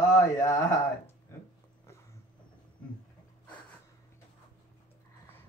아, 야.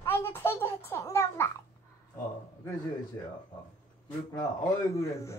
아, 이거 되게 재밌다. 어, 그렇지, 그렇지. 어, 어. 그렇구나. 어이, 그랬어.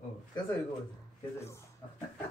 어, 계속 읽어보세요. 계속 읽어.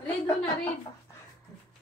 Read mo na, read.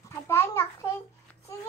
바다 역시 시즌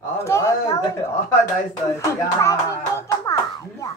아, 네, 아, 네. 아, 나이스, 나이스. 야.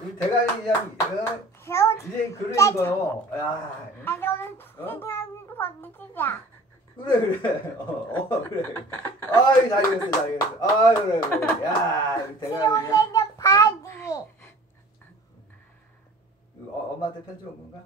우리 대가리 그냥, 어, 이제 글을 읽어요. 야. 아, 너는 시즌 보내주자. 그래, 그래. 어, 어, 그래. 아이, 잘 읽었어, 잘 읽었어. 아, 그래, 그래. 야, 우리 대가리 그냥. 시즌 바지. 이거 어, 엄마한테 편지 온 건가?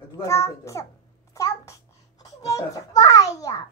아, 누가 저, 편지 온 저. 건가? 저 시즌 봐요.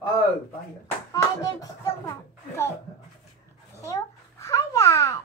아유, 빵이야. 아, 이제 시즌 봐. 지우 하자.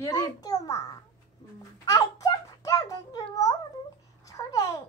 You read. 좀 봐. 아, 찹찹 주고 소리.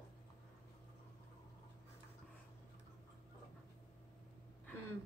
Mm.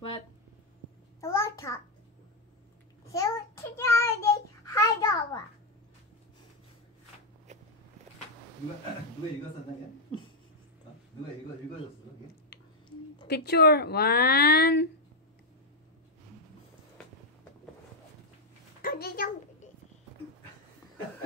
What? 워터. 지우 시즌이 하자 봐. 누가 누가 읽었었나 걔? 어? 누가 읽어 읽어줬어 걔? Picture. One.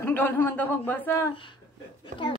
Hindi naman daw magbasa.